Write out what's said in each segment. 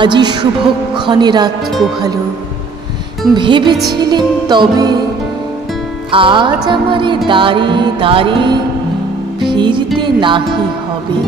আজি শুভক্ষণে রাত পোহালো। ভেবেছিলেন তবে আজ আমারে দাঁড়ে দাঁড়ে ফিরতে নাহি হবে।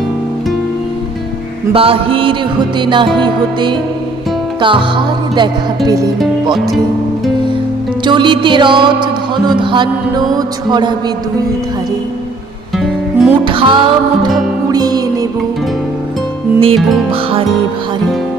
বাহির হতে নাহি হতে কাহার দেখা পেলেন পথে। চলিতে রথ ধন ধান্য ছড়াবে দুই ধারে। মুঠা মুঠা কুড়িয়ে নেব নেব ভারে ভারে।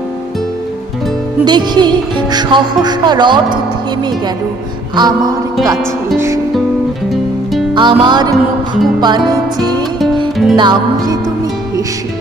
দেখি সহসা রথ থেমে গেল আমার কাছে এসে। আমার মুখ পানে চেয়ে নামলে তুমি হেসে।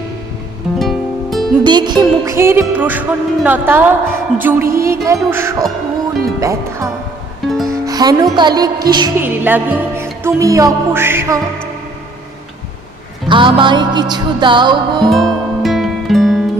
দেখে মুখের প্রসন্নতা জুড়িয়ে গেল সকল ব্যথা। হেন কালে কিসের লাগে তুমি অকস্মাৎ? আমায় কিছু দাও গো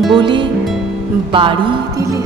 বলে বাড়িয়ে দিলে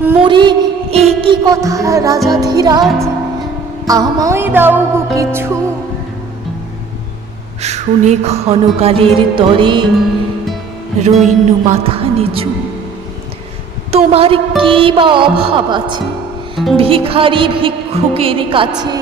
মরি একই কথা রাজাধিরাজ আমায় দাও কিছু। শুনে ক্ষণকালের তরে রইন মাথা নিচু। তোমার কি বা অভাব আছে? ভিখারি ভিক্ষুকের কাছে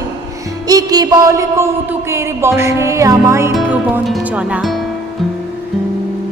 এ কেবল কৌতুকের বসে আমায় প্রবঞ্চনা।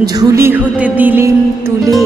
ঝুলি হতে দিলেন তুলে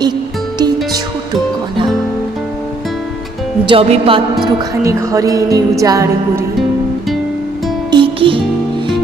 একটি ছোট যবে পাত্রখানি ঘরে এনে উজাড় করে। একি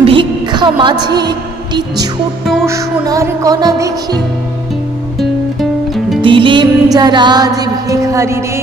ভিক্ষা মাঝে একটি ছোট সোনার কণা দেখি। দিলেম যা রাজ ভিখারি রে,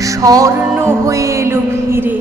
স্বর্ণ হয়ে এলো ফিরে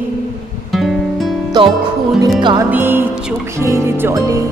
তখন কাঁদে চোখের জলে,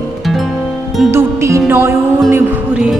দুটি নয়ন ভরে।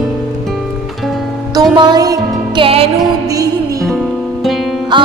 তোমায় কেন দিইনি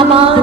আমার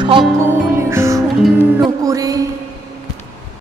সকল শূন্য করে